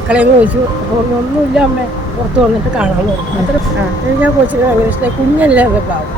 മക്കളെ ചോദിച്ചു അപ്പോൾ ഒന്നുമില്ല അമ്മ. പുറത്ത് വന്നിട്ട് കാണാൻ പോകും അത്ര ഞാൻ കൊച്ചിനെ ഭയങ്കര ഇഷ്ടമായി കുഞ്ഞല്ലേ അത് പാവം.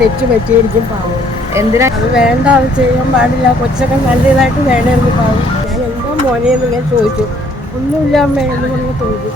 തെറ്റ് പറ്റിയിരിക്കും പാവം. എന്തിനാ? അത് വേണ്ട അത് ചെയ്യാൻ പാടില്ല. കൊച്ചൊക്കെ നല്ല നല്ലതായിട്ട് വേണമെന്ന് പാവം. ഞാൻ എന്താ മോനെയെന്ന് ഞാൻ ചോദിച്ചു. ഒന്നുമില്ല അമ്മ എന്ന് പറഞ്ഞു തോന്നി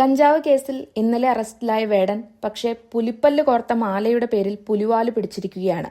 കഞ്ചാവ് കേസിൽ ഇന്നലെ അറസ്റ്റിലായ വേടൻ പക്ഷേ പുലിപ്പല്ല് കോർത്ത മാലയുടെ പേരിൽ പുലിവാൽ പിടിച്ചിരിക്കുകയാണ്.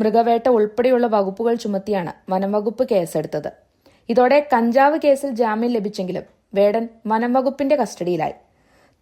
മൃഗവേട്ട ഉൾപ്പെടെയുള്ള വകുപ്പുകൾ ചുമത്തിയാണ് വനംവകുപ്പ് കേസെടുത്തത്. ഇതോടെ കഞ്ചാവ് കേസിൽ ജാമ്യം ലഭിച്ചെങ്കിലും വേടൻ വനംവകുപ്പിന്റെ കസ്റ്റഡിയിലായി.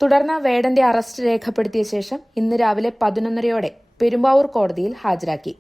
തുടർന്ന് വേടന്റെ അറസ്റ്റ് രേഖപ്പെടുത്തിയ ശേഷം ഇന്ന് രാവിലെ പതിനൊന്നരയോടെ പെരുമ്പാവൂർ കോടതിയിൽ ഹാജരാക്കി.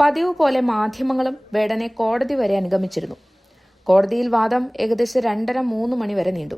പതിവ് പോലെ മാധ്യമങ്ങളും വേടനെ കോടതി വരെ അനുഗമിച്ചിരുന്നു. കോടതിയിൽ വാദം ഏകദേശം രണ്ടര മൂന്ന് മണി വരെ നീണ്ടു.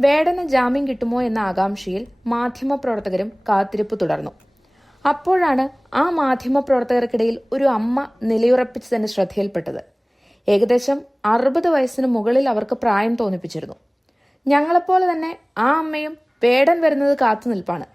വേടന് ജാമ്യം കിട്ടുമോ എന്ന ആകാംക്ഷയിൽ മാധ്യമപ്രവർത്തകരും കാത്തിരിപ്പ് തുടർന്നു. അപ്പോഴാണ് ആ മാധ്യമപ്രവർത്തകർക്കിടയിൽ ഒരു അമ്മ നിലയുറപ്പിച്ചതിന്റെ ശ്രദ്ധയിൽപ്പെട്ടത്. ഏകദേശം അറുപത് വയസ്സിന് മുകളിൽ അവർക്ക് പ്രായം തോന്നിപ്പിച്ചിരുന്നു. ഞങ്ങളെപ്പോലെ തന്നെ ആ അമ്മയും പേടൻ വരുന്നത് കാത്തു നിൽപ്പാണ്.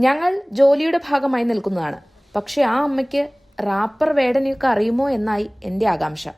ഞങ്ങൾ ജോലിയുടെ ഭാഗമായി നിൽക്കുന്നതാണ്. പക്ഷെ ആ അമ്മയ്ക്ക് റാപ്പർ വേടനെയൊക്കെ അറിയുമോ എന്നായി എന്റെ ആകാംക്ഷ.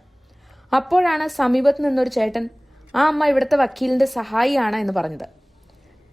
അപ്പോഴാണ് സമീപത്ത് നിന്നൊരു ചേട്ടൻ ആ അമ്മ ഇവിടുത്തെ വക്കീലിന്റെ സഹായിയാണ് എന്ന് പറഞ്ഞത്.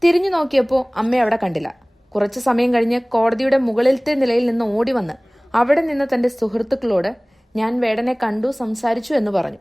തിരിഞ്ഞു നോക്കിയപ്പോൾ അമ്മയെ അവിടെ കണ്ടില്ല. കുറച്ചു സമയം കഴിഞ്ഞ് കോടതിയുടെ മുകളിലത്തെ നിലയിൽ നിന്ന് ഓടി വന്ന് അവിടെ നിന്ന് തന്റെ സുഹൃത്തുക്കളോട് ഞാൻ വേടനെ കണ്ടു സംസാരിച്ചു എന്ന് പറഞ്ഞു.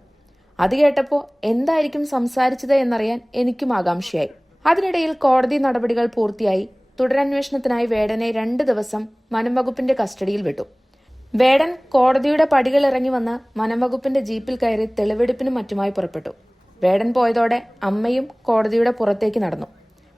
അത് കേട്ടപ്പോൾ എന്തായിരിക്കും സംസാരിച്ചത് എന്നറിയാൻ എനിക്കും ആകാംക്ഷയായി. അതിനിടയിൽ കോടതി നടപടികൾ പൂർത്തിയായി. തുടരന്വേഷണത്തിനായി വേടനെ രണ്ട് ദിവസം വനംവകുപ്പിന്റെ കസ്റ്റഡിയിൽ വിട്ടു. വേടൻ കോടതിയുടെ പടികൾ ഇറങ്ങി വന്ന് വനംവകുപ്പിന്റെ ജീപ്പിൽ കയറി തെളിവെടുപ്പിനും മറ്റുമായി പുറപ്പെട്ടു. വേടൻ പോയതോടെ അമ്മയും കോടതിയുടെ പുറത്തേക്ക് നടന്നു.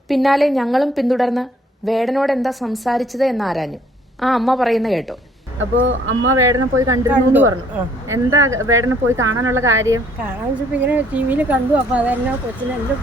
പിന്നാലെ ഞങ്ങളും പിന്തുടർന്ന് വേടനോട് എന്താ സംസാരിച്ചത് എന്ന് ആരാഞ്ഞു. ആ അമ്മ പറയുന്ന കേട്ടു. അപ്പോ അമ്മ വേടനെ പോയി കണ്ടിരുന്നു എന്ന് പറഞ്ഞു. എന്താ വേടനെ പോയി കാണാനുള്ള കാര്യം? കാണാൻ വെച്ചപ്പോൾ ഇങ്ങനെ ടി വിയിൽ കണ്ടു. അപ്പൊ അതെല്ലാം കൊച്ചിന് എന്റെ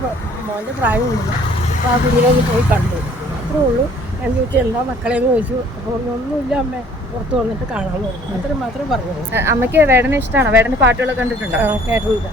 മോന്റെ പ്രായമുണ്ട് പ്രായമില്ല അപ്പോൾ ആ കുഞ്ഞിനെ പോയി കണ്ടു. അത്രേ ഉള്ളൂ. ഞാൻ ചോദിച്ചു എന്താ മക്കളെ ചോദിച്ചു. അപ്പോൾ ഒന്നുമില്ല അമ്മ. പുറത്ത് വന്നിട്ട് കാണാൻ പറഞ്ഞു. അത്രയും മാത്രമേ പറഞ്ഞുള്ളൂ. അമ്മയ്ക്ക് വേടനെ ഇഷ്ടമാണോ വേടന്റെ പാട്ടുകളൊക്കെ കണ്ടിട്ടുണ്ടോ? കേട്ടിട്ടുണ്ട്.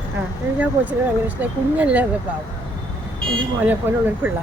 ഞാൻ കൊച്ചിനെ ഭയങ്കര ഇഷ്ടമായി കുഞ്ഞല്ലേ അത് പാവം എന്റെ മോനെ പോലെ ഉള്ളൊരു പിള്ള.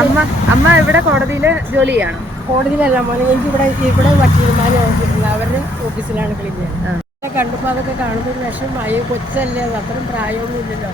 അമ്മ അമ്മ ഇവിടെ കോടതിയിൽ ജോലി ചെയ്യണം? കോടതിയിലല്ല മോനെ എനിക്ക് ഇവിടെ ഇവിടെ വക്കീൽമാരെ ഓഫീസില്ല അവരുടെ ഓഫീസിലാണ് ക്ലീൻ ചെയ്യുന്നത് കണ്ടപ്പോൾ അതൊക്കെ കാണുമ്പോൾ ഒരു വിഷമമായി കൊച്ചല്ലേ അത് അത്രയും പ്രായമൊന്നും ഇല്ലല്ലോ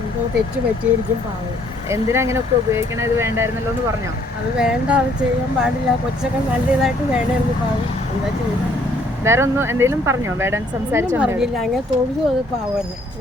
എന്തോ തെറ്റ് പറ്റിയിരിക്കും പാവം. എന്തിനാ അങ്ങനെയൊക്കെ ഉപയോഗിക്കണത് വേണ്ടായിരുന്നല്ലോ എന്ന് പറഞ്ഞോ? അത് വേണ്ട അത് ചെയ്യാൻ പാടില്ല. കൊച്ചൊക്കെ നല്ല ഇതായിട്ട് വേണമായിരുന്നു പാവം. എന്താ ചെയ്യുന്നത് വേറെ ഒന്നും എന്തെങ്കിലും പറഞ്ഞോ? വേടൻ സംസാരിച്ചോ പറഞ്ഞില്ല. അങ്ങനെ തൊഴുതു അത്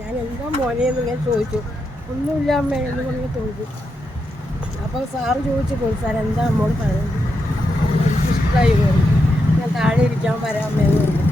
ഞാൻ എന്താ മോനെ എന്ന് ഞാൻ ചോദിച്ചു. ഒന്നുമില്ല അമ്മ എന്ന് പറഞ്ഞ് തോന്നി അപ്പോൾ സാറ് ചോദിച്ചു പോയി സാർ എന്താ അമ്മോട് പറയുന്നത്? എനിക്ക് ഇഷ്ടമായി തോന്നി ഞാൻ താഴെ ഇരിക്കാൻ വരാമേ എന്ന് പറഞ്ഞു.